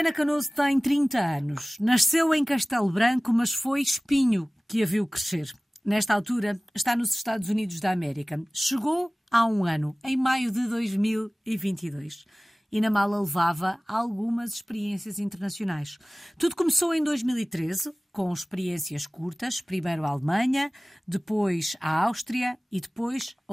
Mariana Canoso tem 30 anos. Nasceu em Castelo Branco, mas foi espinho que a viu crescer. Nesta altura, está nos Estados Unidos da América. Chegou há um ano, em maio de 2022 e na mala levava algumas experiências internacionais. Tudo começou em 2013, com experiências curtas, primeiro a Alemanha, depois a Áustria e depois a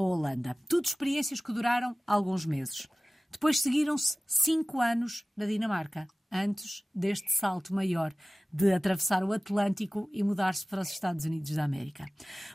Holanda. Tudo experiências que duraram alguns meses. Depois seguiram-se cinco anos na Dinamarca, antes deste salto maior de atravessar o Atlântico e mudar-se para os Estados Unidos da América.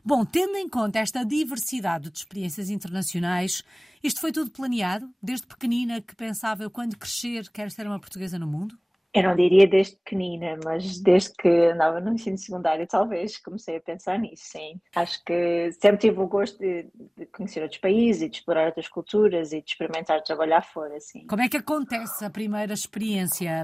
Bom, tendo em conta esta diversidade de experiências internacionais, isto foi tudo planeado, desde pequenina que pensava eu quando crescer quero ser uma portuguesa no mundo? Eu não diria desde pequenina, mas desde que andava no ensino secundário, talvez comecei a pensar nisso, sim. Acho que sempre tive o gosto de, de conhecer outros países e de explorar outras culturas e de experimentar trabalhar fora, sim. Como é que acontece a primeira experiência,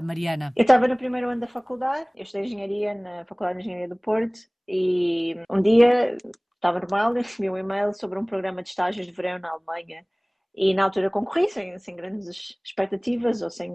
Mariana? Eu estava no primeiro ano da faculdade, eu estudei engenharia na Faculdade de Engenharia do Porto e um dia estava normal, recebi um e-mail sobre um programa de estágios de verão na Alemanha e na altura concorri sem, sem grandes expectativas ou sem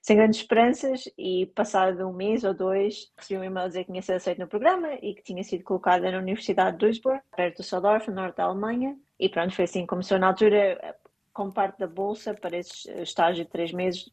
sem grandes esperanças e passado um mês ou dois recebi um e-mail dizer que tinha sido aceito no programa e que tinha sido colocada na Universidade de Duisburg, perto do Seldorf, no norte da Alemanha. E pronto, foi assim, começou na altura como parte da bolsa para esse estágio de três meses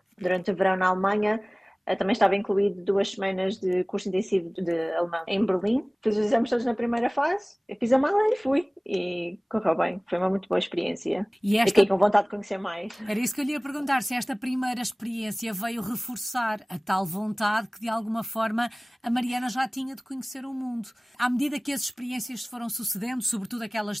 durante o verão na Alemanha eh, também estava incluído duas semanas de curso intensivo de alemão em Berlim. Fiz os exames todos na primeira fase, eu fiz a mala e fui. E correu bem, foi uma muito boa experiência. E esta... Fiquei com vontade de conhecer mais. Era isso que eu lhe ia perguntar, se esta primeira experiência veio reforçar a tal vontade que de alguma forma a Mariana já tinha de conhecer o mundo. À medida que as experiências se foram sucedendo, sobretudo aquelas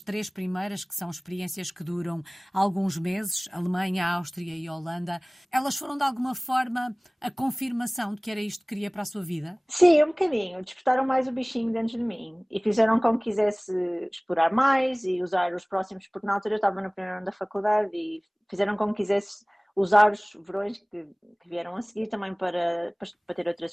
três primeiras, que são experiências que duram alguns meses, Alemanha, Áustria e Holanda, elas foram de alguma forma a confirmar confirmação de que era isto que queria para a sua vida? Sim, um bocadinho. Despertaram mais o bichinho dentro de mim e fizeram com que quisesse explorar mais e usar os próximos, porque na altura eu estava no primeiro ano da faculdade e fizeram com que quisesse usar os verões que, que vieram a seguir também para, para, ter outras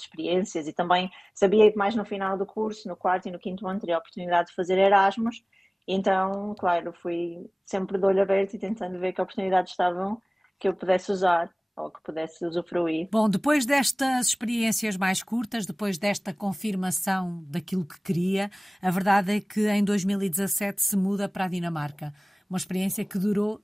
experiências e também sabia que mais no final do curso, no quarto e no quinto ano, teria a oportunidade de fazer Erasmus. Então, claro, fui sempre de olho aberto e tentando ver que oportunidades estavam que eu pudesse usar ou que pudesse usufruir. Bom, depois destas experiências mais curtas, depois desta confirmação daquilo que queria, a verdade é que em 2017 se muda para a Dinamarca. Uma experiência que durou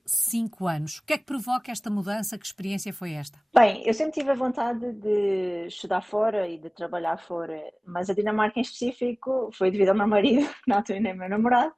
cinco anos. O que é que provoca esta mudança? Que experiência foi esta? Bem, eu sempre tive a vontade de estudar fora e de trabalhar fora, mas a Dinamarca em específico foi devido ao meu marido, na altura nem meu namorado,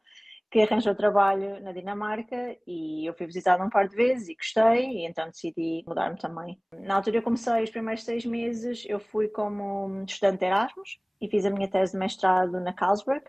que arranjou trabalho na Dinamarca e eu fui visitar um par de vezes e gostei, e então decidi mudar-me também. Na altura eu comecei os primeiros seis meses, eu fui como estudante de Erasmus e fiz a minha tese de mestrado na Carlsberg,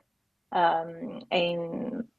um, em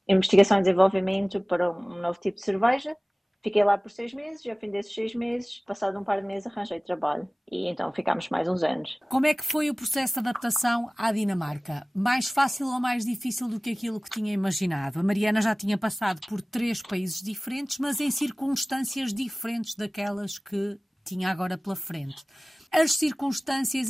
investigação e desenvolvimento para um novo tipo de cerveja. Fiquei lá por seis meses e ao fim desses seis meses, passado um par de meses, arranjei trabalho. E então ficámos mais uns anos. Como é que foi o processo de adaptação à Dinamarca? Mais fácil ou mais difícil do que aquilo que tinha imaginado? A Mariana já tinha passado por três países diferentes, mas em circunstâncias diferentes daquelas que tinha agora pela frente. As circunstâncias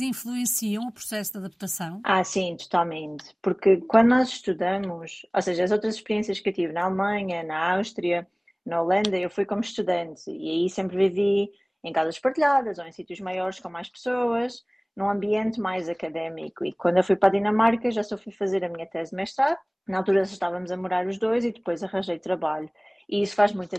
influenciam o processo de adaptação? Ah, sim, totalmente. Porque quando nós estudamos, ou seja, as outras experiências que eu tive na Alemanha, na Áustria, na Holanda eu fui como estudante e aí sempre vivi em casas partilhadas ou em sítios maiores com mais pessoas, num ambiente mais académico. E quando eu fui para a Dinamarca já só fui fazer a minha tese de mestrado. Na altura estávamos a morar os dois e depois arranjei trabalho. E isso faz muita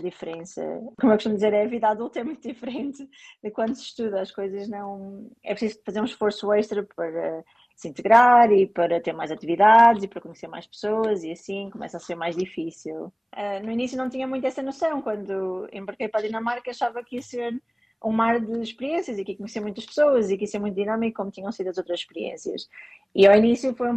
diferença. Como eu costumo dizer, é a vida adulta é muito diferente de quando se estuda. As coisas não. É preciso fazer um esforço extra para se integrar e para ter mais atividades e para conhecer mais pessoas e assim começa a ser mais difícil. Uh, no início não tinha muito essa noção, quando embarquei para a Dinamarca achava que ia ser um mar de experiências e que ia conhecer muitas pessoas e que ia ser muito dinâmico como tinham sido as outras experiências. E ao início foi um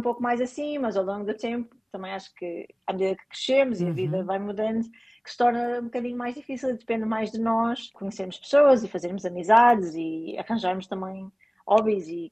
pouco mais assim, mas ao longo do tempo também acho que à medida que crescemos uhum. e a vida uhum. vai mudando, que se torna um bocadinho mais difícil, depende mais de nós conhecermos pessoas e fazermos amizades e arranjarmos também hobbies e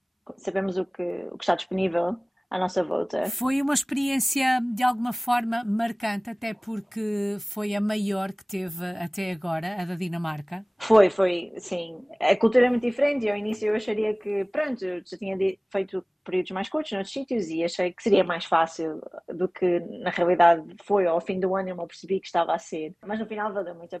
sabemos o que, o que está disponível à nossa volta. Foi uma experiência de alguma forma marcante, até porque foi a maior que teve até agora, a da Dinamarca? Foi, foi, sim. A cultura é muito diferente ao início eu acharia que, pronto, eu já tinha feito períodos mais curtos noutros sítios e achei que seria mais fácil do que na realidade foi. Ao fim do ano eu me percebi que estava a ser. Mas no final valeu muito a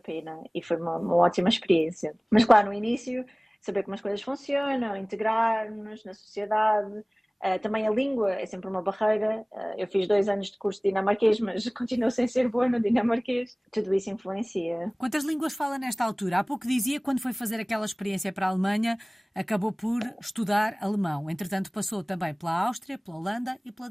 pena e foi uma, uma ótima experiência. Mas claro, no início saber como as coisas funcionam, integrar-nos na sociedade. Uh, também a língua é sempre uma barreira. Uh, eu fiz dois anos de curso de dinamarquês, mas continuo sem ser boa no dinamarquês. Tudo isso influencia. Quantas línguas fala nesta altura? Há pouco dizia, quando foi fazer aquela experiência para a Alemanha, acabou por estudar alemão. Entretanto, passou também pela Áustria, pela Holanda e pela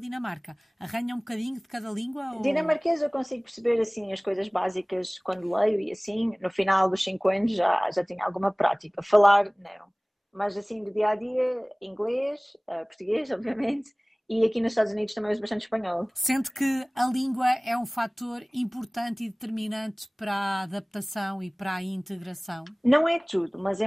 Dinamarca. Arranha um bocadinho de cada língua? Ou... Dinamarquês eu consigo perceber assim as coisas básicas quando leio e assim. No final dos cinco anos já, já tinha alguma prática. Falar, não mas assim do dia a dia, inglês, uh, português, obviamente, e aqui nos Estados Unidos também uso bastante espanhol. Sente que a língua é um fator importante e determinante para a adaptação e para a integração? Não é tudo, mas é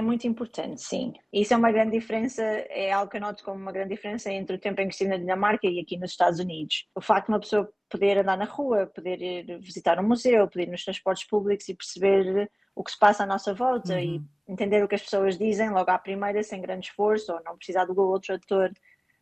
muito importante, sim. Isso é uma grande diferença, é algo que eu noto como uma grande diferença entre o tempo em que estive na Dinamarca e aqui nos Estados Unidos. O facto de uma pessoa poder andar na rua, poder ir visitar um museu, poder ir nos transportes públicos e perceber o que se passa à nossa volta uhum. e entender o que as pessoas dizem logo à primeira, sem grande esforço, ou não precisar do Google Tradutor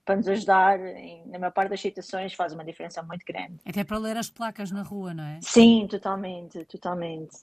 para nos ajudar, em, na maior parte das situações, faz uma diferença muito grande. Até para ler as placas na rua, não é? Sim, totalmente, totalmente.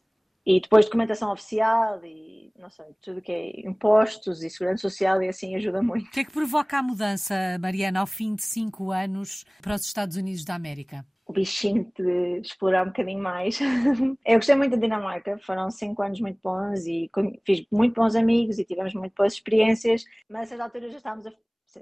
E depois documentação oficial e, não sei, tudo que é impostos e segurança social e assim ajuda muito. O que é que provoca a mudança, Mariana, ao fim de cinco anos para os Estados Unidos da América? o bichinho de explorar um bocadinho mais. eu gostei muito da Dinamarca, foram cinco anos muito bons e fiz muito bons amigos e tivemos muito boas experiências, mas a certa altura já estávamos a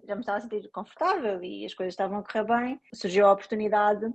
já me estava a sentir confortável e as coisas estavam a correr bem. Surgiu a oportunidade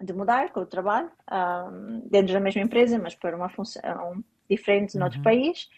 de mudar com o trabalho, um, dentro da mesma empresa, mas para uma função diferente uhum. noutro país,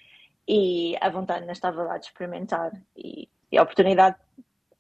e a vontade ainda estava lá de experimentar. E, e a oportunidade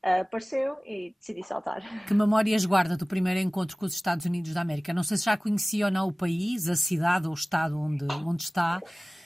apareceu e decidi saltar. Que memórias guarda do primeiro encontro com os Estados Unidos da América? Não sei se já conhecia ou não o país, a cidade ou o estado onde, onde está,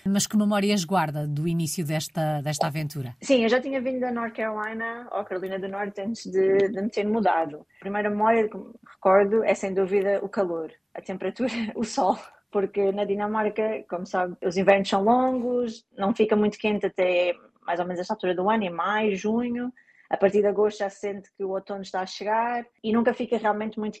mas que memórias guarda do início desta, desta aventura? Sim, eu já tinha vindo da North Carolina ou Carolina do Norte antes de, de me ter mudado. A primeira memória que recordo é sem dúvida o calor, a temperatura, o sol porque na Dinamarca, como sabe, os invernos são longos, não fica muito quente até mais ou menos esta altura do ano, em maio, junho, a partir de agosto já se sente que o outono está a chegar e nunca fica realmente muito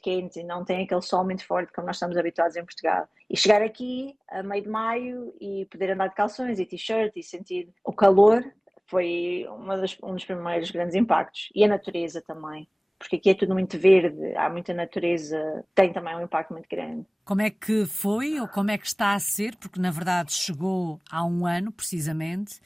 quente, não tem aquele sol muito forte como nós estamos habituados em Portugal. E chegar aqui a meio de maio e poder andar de calções e t-shirt e sentir o calor foi das, um dos primeiros grandes impactos. E a natureza também porque aqui é tudo muito verde, há muita natureza, tem também um impacto muito grande. Como é que foi ou como é que está a ser? Porque na verdade chegou há um ano, precisamente.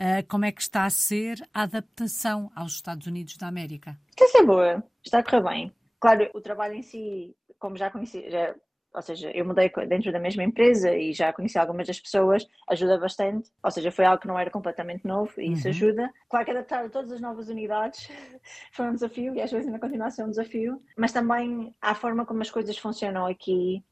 Uh, como é que está a ser a adaptação aos Estados Unidos da América? Está a ser boa, está a correr bem. Claro, o trabalho em si, como já conheci, já, ou seja, eu mudei dentro da mesma empresa e já conheci algumas das pessoas, ajuda bastante. Ou seja, foi algo que não era completamente novo e isso uhum. ajuda. Claro que adaptar a todas as novas unidades foi um desafio e às vezes ainda continua a ser um desafio, mas também a forma como as coisas funcionam aqui.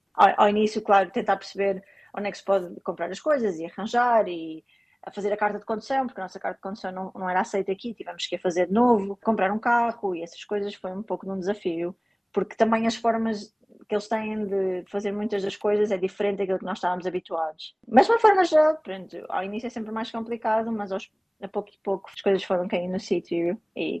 Ao, ao início, claro, tentar perceber onde é que se pode comprar as coisas e arranjar e a fazer a carta de condução, porque a nossa carta de condução não, não era aceita aqui, tivemos que a fazer de novo, comprar um carro e essas coisas foi um pouco de um desafio, porque também as formas que eles têm de fazer muitas das coisas é diferente daquilo que nós estávamos habituados. Mas de uma forma geral, pronto, ao início é sempre mais complicado, mas aos, a pouco e pouco as coisas foram caindo no sítio e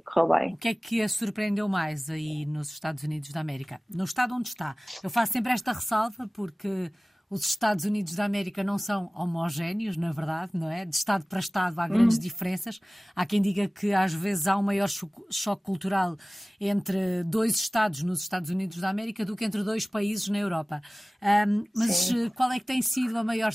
correu bem. O que é que a surpreendeu mais aí nos Estados Unidos da América? No estado onde está? Eu faço sempre esta ressalva porque os Estados Unidos da América não são homogéneos, na verdade, não é? De Estado para Estado há grandes uhum. diferenças. Há quem diga que às vezes há um maior choque cultural entre dois Estados nos Estados Unidos da América do que entre dois países na Europa. Um, mas Sim. Eh, qual é que tem sido a maior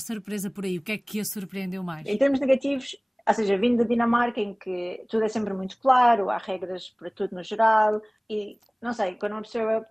surpresa por aí? O que é que a surpreendeu mais? Em termos negativos, ou seja, vindo da Dinamarca, em que tudo é sempre muito claro, há regras para tudo no geral, e não sei, quando uma pessoa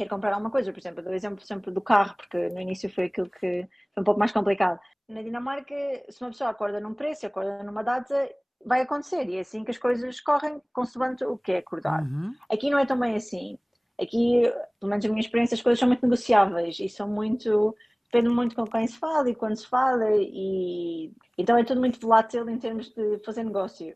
quer comprar alguma coisa, por exemplo, dou o exemplo sempre do carro, porque no início foi aquilo que foi um pouco mais complicado. Na Dinamarca, se uma pessoa acorda num preço, acorda numa data, vai acontecer, e é assim que as coisas correm, consoante o que é acordado. Uhum. Aqui não é tão bem assim. Aqui, pelo menos a minha experiência, as coisas são muito negociáveis e são muito. depende muito com quem se fala e quando se fala, e então é tudo muito volátil em termos de fazer negócio.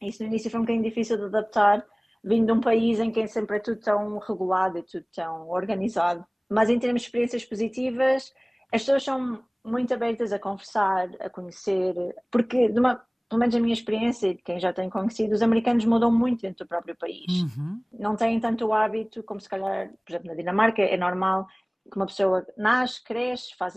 Isso no início foi um bocadinho difícil de adaptar, vindo de um país em que sempre é tudo tão regulado e tudo tão organizado. Mas em termos de experiências positivas, as pessoas são muito abertas a conversar, a conhecer, porque de uma, pelo menos a minha experiência e de quem já tem conhecido, os americanos mudam muito dentro do próprio país. Uhum. Não têm tanto o hábito como se calhar, por exemplo, na Dinamarca é normal que uma pessoa nasce, cresce, faz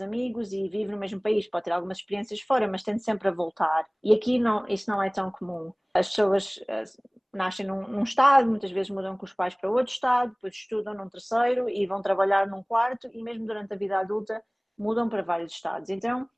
amigos e vive no mesmo país, pode ter algumas experiências fora, mas tende sempre a voltar. E aqui não, isso não é tão comum. As pessoas eh, nascem num, num, estado, muitas vezes mudam com os pais para outro estado, depois estudam num terceiro e vão trabalhar num quarto e mesmo durante a vida adulta mudam para vários estados. Então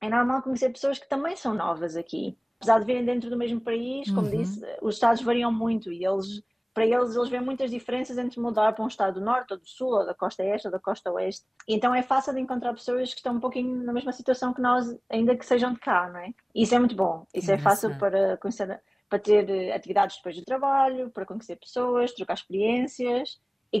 é normal conhecer pessoas que também são novas aqui. Apesar de virem dentro do mesmo país, como uhum. disse, os estados variam muito e eles para eles, eles veem muitas diferenças entre mudar para um estado do norte ou do sul, ou da costa este ou da costa oeste. Então é fácil de encontrar pessoas que estão um pouquinho na mesma situação que nós, ainda que sejam de cá, não é? Isso é muito bom. Isso é fácil para conhecer, para ter eh, atividades depois do trabalho, para conhecer pessoas, trocar experiências. E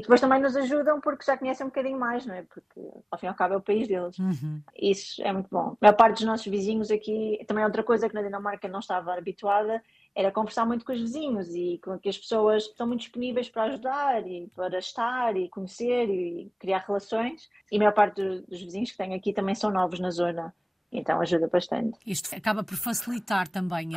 depois também nos ajudam porque já conhecem um bocadinho mais, não é? Porque ao fim e ao cabo é o país deles. Uhum. Isso é muito bom. A maior parte dos nossos vizinhos aqui, também é outra coisa que na Dinamarca não estava habituada, era conversar muito com os vizinhos e com que as pessoas estão muito disponíveis para ajudar e para estar e conhecer e criar relações. E a maior parte dos vizinhos que tenho aqui também são novos na zona. Então ajuda bastante. Isto acaba por facilitar também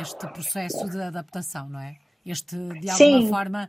este processo de adaptação, não é? Este, de alguma Sim. forma,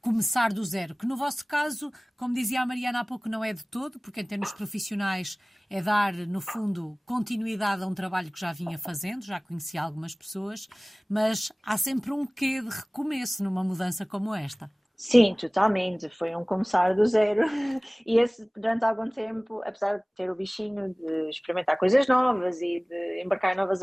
começar do zero, que no vosso caso, como dizia a Mariana há pouco, não é de todo, porque em termos profissionais é dar, no fundo, continuidade a um trabalho que já vinha fazendo, já conhecia algumas pessoas, mas há sempre um quê de recomeço numa mudança como esta. Sim, totalmente. Foi um começar do zero. E esse, durante algum tempo, apesar de ter o bichinho de experimentar coisas novas e de embarcar em novas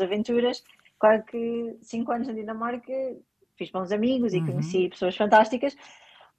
aventuras, claro que cinco anos na Dinamarca fiz bons amigos e uhum. conheci pessoas fantásticas,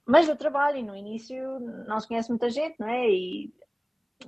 mas do trabalho, e no início não se conhece muita gente, não é? E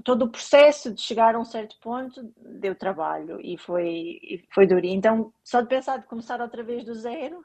todo o processo de chegar a um certo ponto deu trabalho e foi, foi duro. Então, só de pensar de começar outra vez do zero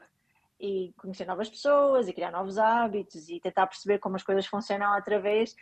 e conhecer novas pessoas e criar novos hábitos e tentar perceber como as coisas funcionam outra vez,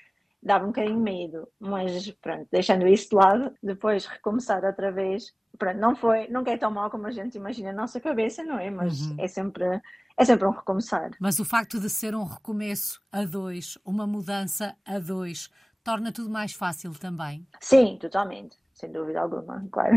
dava um bocadinho medo. Mas pronto, deixando isso de lado, depois recomeçar outra vez, pronto, não foi, nunca é tão mal como a gente imagina na nossa cabeça, não é? Mas uhum. é sempre é sempre um recomeçar. Mas o facto de ser um recomeço a dois, uma mudança a dois, torna tudo mais fácil também? Sim, totalmente. Sem dúvida alguma, claro.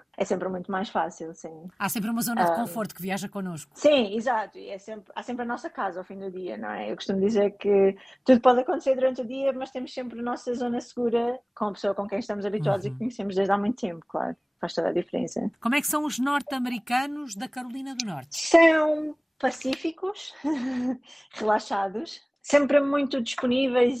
É sempre muito mais fácil, sim. Há sempre uma zona de conforto que viaja connosco. Sim, exato. E é sempre, há sempre a nossa casa ao fim do dia, não é? Eu costumo dizer que tudo pode acontecer durante o dia, mas temos sempre a nossa zona segura com a pessoa com quem estamos habituados uhum. e conhecemos desde há muito tempo, claro. Faz toda a diferença. Como é que são os norte-americanos da Carolina do Norte? São pacíficos, relaxados, sempre muito disponíveis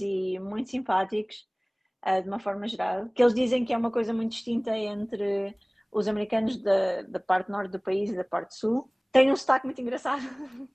e muito simpáticos, uh, de uma forma geral. Que eles dizem que é uma coisa muito distinta entre os americanos da, da parte norte do país e da parte sul. Tem um sotaque muito engraçado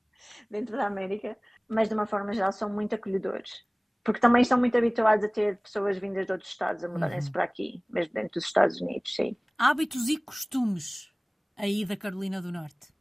dentro da América, mas de uma forma geral são muito acolhedores. Porque também estão muito habituados a ter pessoas vindas de outros estados a mudarem-se uhum. para aqui, mesmo dentro dos Estados Unidos, sim. Hábitos e costumes aí da Carolina do Norte?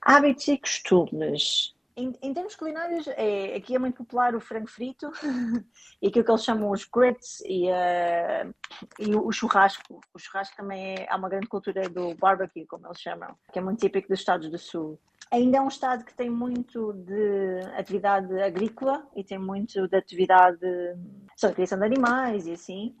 Hábitos e costumes. Em, em, termos culinários, é, aqui é muito popular o frango frito e aquilo que eles chamam os grits e, uh, e o, o, churrasco. O churrasco também é, há uma grande cultura do barbecue, como eles chamam, que é muito típico dos Estados do Sul. Ainda é um estado que tem muito de atividade agrícola e tem muito de atividade de criação de animais e assim.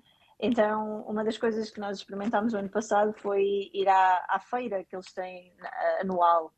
Então, uma das coisas que nós experimentámos no ano passado foi ir à, à feira que eles têm anual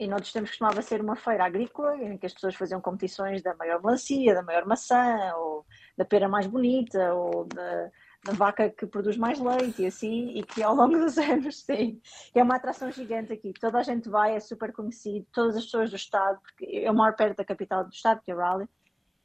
que em outros tempos costumava ser uma feira agrícola em que as pessoas faziam competições da maior melancia, da maior maçã, ou da pera mais bonita, ou da, da vaca que produz mais leite e assim, e que ao longo dos anos, sim, é uma atração gigante aqui. Toda a gente vai, é super conhecido, todas as pessoas do Estado, porque eu moro perto da capital do Estado, que é Raleigh,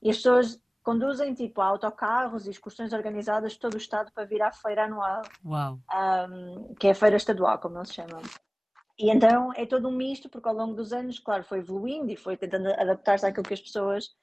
e as pessoas conduzem tipo autocarros e excursões organizadas de todo o Estado para vir à feira anual, Uau. Um, que é a feira estadual, como eles chamam. E então é todo um misto, porque ao longo dos anos, claro, foi evoluindo e foi tentando adaptar-se àquilo que as pessoas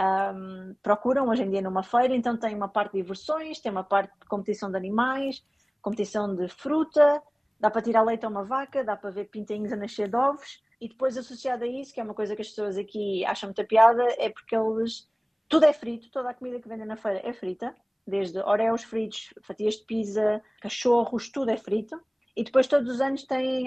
um, procuram hoje em dia numa feira. Então tem uma parte de diversões, tem uma parte de competição de animais, competição de fruta, dá para tirar leite a uma vaca, dá para ver pintainhos a nascer de ovos. E depois associado a isso, que é uma coisa que as pessoas aqui acham muita piada, é porque eles. Tudo é frito, toda a comida que vendem na feira é frita, desde oreos fritos, fatias de pizza, cachorros, tudo é frito. E depois todos os anos têm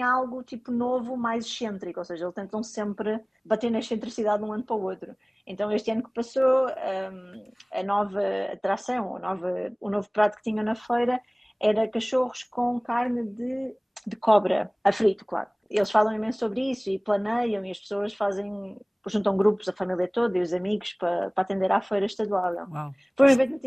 algo tipo novo, mais excêntrico, ou seja, eles tentam sempre bater na excentricidade de um ano para o outro. Então este ano que passou, um, a nova atração, a nova, o novo prato que tinham na feira era cachorros com carne de, de cobra, a frito, claro. Eles falam imenso sobre isso e planeiam e as pessoas fazem juntam grupos, a família toda e os amigos para, para atender à feira estadual. Uau. Foi um evento muito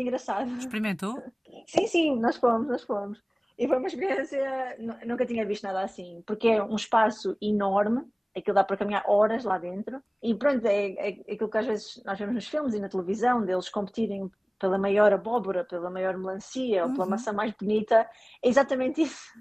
engraçado. Experimentou? Sim, sim, nós fomos, nós fomos. E foi uma experiência, nunca tinha visto nada assim, porque é um espaço enorme, aquilo dá para caminhar horas lá dentro, e pronto, é, é aquilo que às vezes nós vemos nos filmes e na televisão, deles competirem pela maior abóbora, pela maior melancia, uhum. ou pela uhum. maçã mais bonita, é exatamente isso.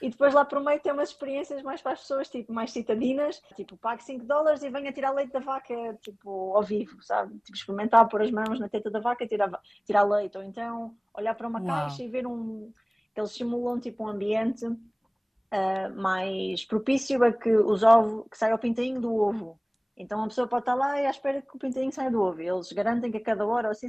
E depois lá por meio tem umas experiências mais para as pessoas, tipo, mais citadinas, tipo, pague 5 dólares e venha tirar leite da vaca, tipo, ao vivo, sabe? Tipo, experimentar, pôr as mãos na teta da vaca e tirar, tirar leite. Ou então olhar para uma Uau. caixa e ver um. Eles simulam, tipo, um ambiente uh, mais propício a que os ovos, que saia o pintainho do ovo. Então a pessoa pode estar lá e à espera que o pintainho saia do ovo. Eles garantem que a cada hora assim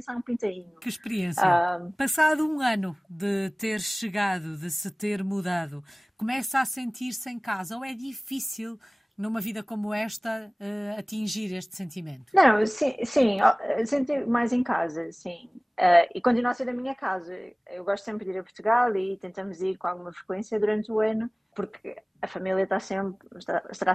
sai um pintainho. Que experiência. Ah, Passado um ano de ter chegado, de se ter mudado, começa a sentir-se em casa ou é difícil numa vida como esta uh, atingir este sentimento? Não, sim, sim sentir mais em casa, sim. Uh, e continua a ser da minha casa. Eu gosto sempre de ir a Portugal e tentamos ir com alguma frequência durante o ano, porque a família está sempre, está, estará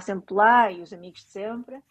sempre lá e os amigos de sempre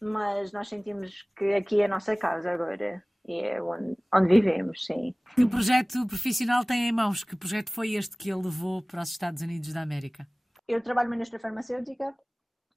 mas nós sentimos que aqui é a nossa casa agora e é onde, onde vivemos, sim. Que projeto profissional tem em mãos? Que projeto foi este que ele levou para os Estados Unidos da América? Eu trabalho na indústria farmacêutica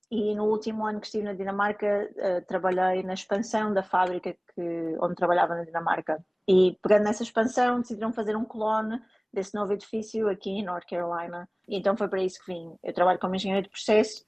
e no último ano que estive na Dinamarca uh, trabalhei na expansão da fábrica que, onde trabalhava na Dinamarca. E pegando nessa expansão decidiram fazer um clone desse novo edifício aqui em North Carolina. E então foi para isso que vim. Eu trabalho como engenheiro de processo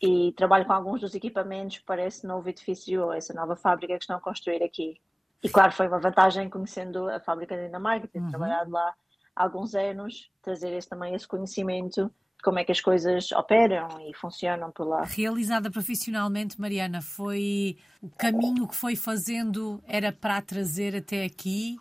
e trabalho com alguns dos equipamentos para esse novo edifício, essa nova fábrica que estão a construir aqui. E claro, foi uma vantagem conhecendo a fábrica da Dinamarca, ter uhum. trabalhado lá há alguns anos, trazer esse, também esse conhecimento como é que as coisas operam e funcionam por lá. Realizada profissionalmente, Mariana, foi o caminho que foi fazendo era para trazer até aqui.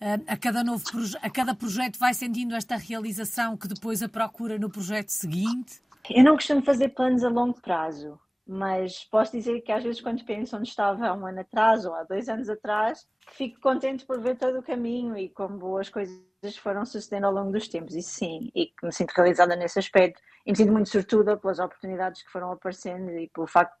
Ah, a cada novo a cada projeto vai sentindo esta realização que depois a procura no projeto seguinte. Eu não costumo fazer planos a longo prazo, mas posso dizer que às vezes quando penso onde estava há um ano atrás ou há dois anos atrás, fico contente por ver todo o caminho e como as coisas foram sucedendo ao longo dos tempos, e sim, e que me sinto realizada nesse aspecto. E me sinto muito sortuda pelas oportunidades que foram aparecendo e pelo facto de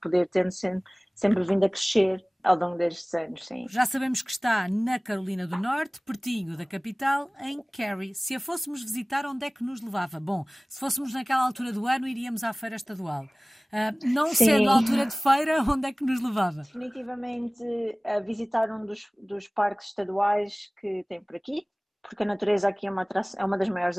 poder ter sempre, sempre vindo a crescer ao longo destes anos, sim. Já sabemos que está na Carolina do Norte, pertinho da capital, em Cary. Se a fôssemos visitar, onde é que nos levava? Bom, se fôssemos naquela altura do ano, iríamos à feira estadual. Uh, não sim. sendo a altura de feira, onde é que nos levava? Definitivamente a visitar um dos, dos parques estaduais que tem por aqui, porque a natureza aqui é uma, é uma das maiores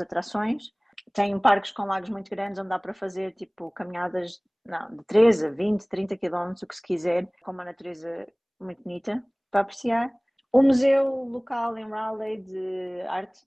atrações. Tem parques com lagos muito grandes onde dá para fazer tipo caminhadas não, de 13 a 20, 30 quilómetros, o que se quiser, com uma natureza muito bonita para apreciar. O museu local em Raleigh de arte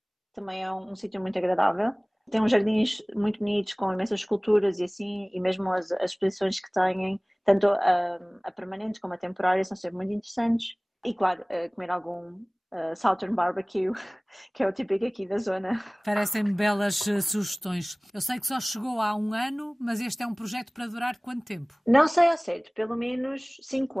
também é um, um sítio muito agradável. Tem uns jardins muito bonitos com imensas esculturas e assim, e mesmo as, as exposições que têm, tanto a, a permanentes como a temporária, são sempre muito interessantes. E claro, comer algum uh, Southern Barbecue, que é o típico aqui da zona. Parecem belas uh, sugestões. Eu sei que só chegou há um ano, mas este é um projeto para durar quanto tempo? Não sei ao certo, pelo menos cinco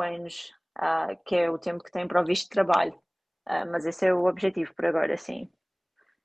anos, uh, que é o tempo que tem para o visto de trabalho. mas esse é o objetivo por agora, sim.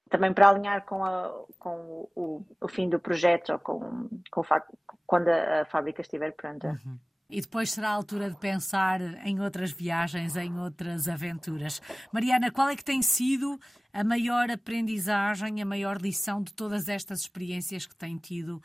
Também para alinhar com, a, com o, o, fim do projeto ou com, com o facto quando a, a fábrica estiver pronta. Uhum. E depois será a altura de pensar em outras viagens, em outras aventuras. Mariana, qual é que tem sido a maior aprendizagem, a maior lição de todas estas experiências que tem tido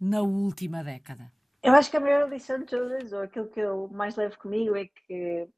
na última década? Eu acho que a maior lição de todas, ou aquilo que eu mais levo comigo, é que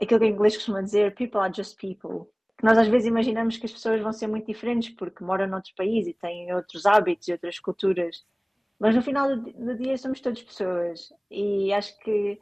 aquilo que em inglês costuma dizer, people are just people. Nós às vezes imaginamos que as pessoas vão ser muito diferentes porque moram noutros países e têm outros hábitos e outras culturas mas no final do dia somos todas pessoas e acho que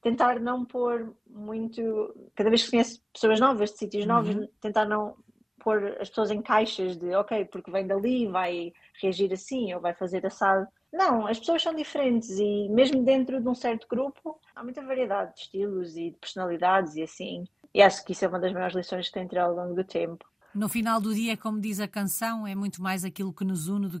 tentar não pôr muito. Cada vez que conhece pessoas novas, de sítios novos, uhum. tentar não pôr as pessoas em caixas de ok, porque vem dali, vai reagir assim ou vai fazer assado. Não, as pessoas são diferentes e mesmo dentro de um certo grupo há muita variedade de estilos e de personalidades e assim. E acho que isso é uma das maiores lições que tenho tirado ao longo do tempo. No final do dia, como diz a canção, é muito mais aquilo que nos une do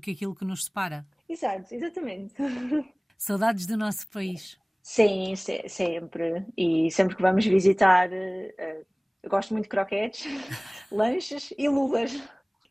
que aquilo que nos separa. Exato, exatamente. Saudades do nosso país. Sim, se, sempre. E sempre que vamos visitar, uh, eu gosto muito de croquetes, lanches e lulas.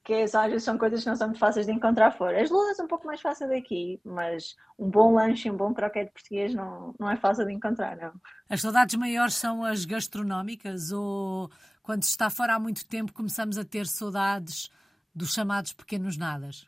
que às vezes são coisas que não são muito fáceis de encontrar fora. As lulas um pouco mais fácil daqui, mas um bom lanche e um bom croquete português não, não é fácil de encontrar, não. As saudades maiores são as gastronómicas ou quando se está fora há muito tempo começamos a ter saudades dos chamados pequenos nadas?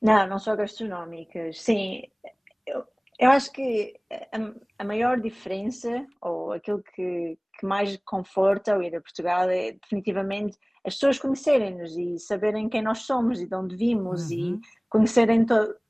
Não, não só gastronómicas. Sim, eu, eu acho que a, a, maior diferença, ou aquilo que, que mais conforta ao ir a Portugal é definitivamente as pessoas conhecerem-nos e saberem quem nós somos e de onde vimos uhum. e conhecerem,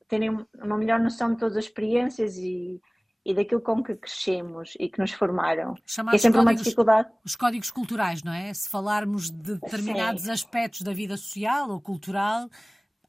terem uma melhor noção de todas as experiências e, e daquilo com que crescemos e que nos formaram. Chamados é sempre códigos, uma dificuldade. Os códigos culturais, não é? Se falarmos de determinados Sim. aspectos da vida social ou cultural,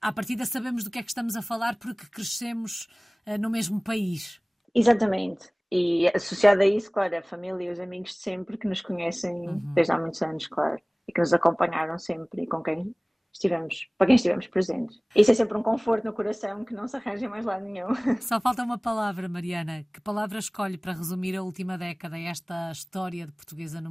à partida sabemos do que é que estamos a falar porque crescemos uh, no mesmo país. Exatamente. E associado a isso, claro, a família e os amigos de sempre que nos conhecem uhum. desde há muitos anos, claro e que nos acompanharam sempre e com quem estivemos, para quem estivemos presentes. Isso é sempre um conforto no coração que não se arranja mais lado nenhum. Só falta uma palavra, Mariana. Que palavra escolhe para resumir a última década, esta história de portuguesa no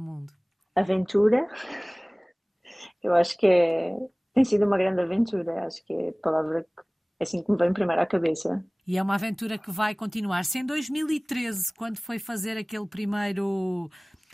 mundo? Aventura. Eu acho que é, tem sido uma grande aventura. Acho que é a palavra que é assim que me vem primeiro à cabeça. E é uma aventura que vai continuar. Se em 2013, quando foi fazer aquele primeiro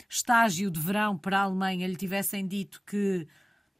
estágio de verão para a Alemanha lhe tivessem dito que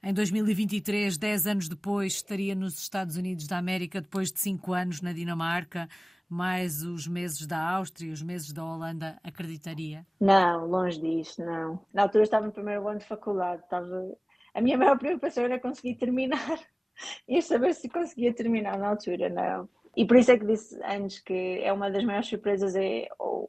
em 2023, 10 anos depois, estaria nos Estados Unidos da América, depois de 5 anos na Dinamarca, mais os meses da Áustria, os meses da Holanda, acreditaria? Não, longe disso, não. Na altura estava no primeiro ano de faculdade, estava... a minha maior preocupação era conseguir terminar e saber se conseguia terminar na altura, não. E por isso é que disse antes que é uma das maiores surpresas, é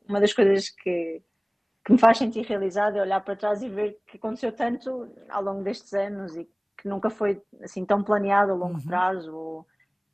uma das coisas que que me faz sentir realizada é olhar para trás e ver que aconteceu tanto ao longo destes anos e que nunca foi assim tão planeado a longo uhum. prazo ou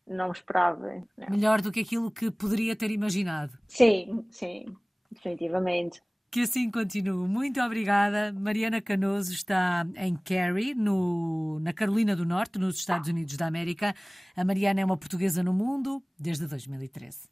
não esperava. Não. Melhor do que aquilo que poderia ter imaginado. Sim, sim, definitivamente. Que assim continue. Muito obrigada. Mariana Canoso está em Cary, no, na Carolina do Norte, nos Estados Unidos da América. A Mariana é uma portuguesa no mundo desde 2013.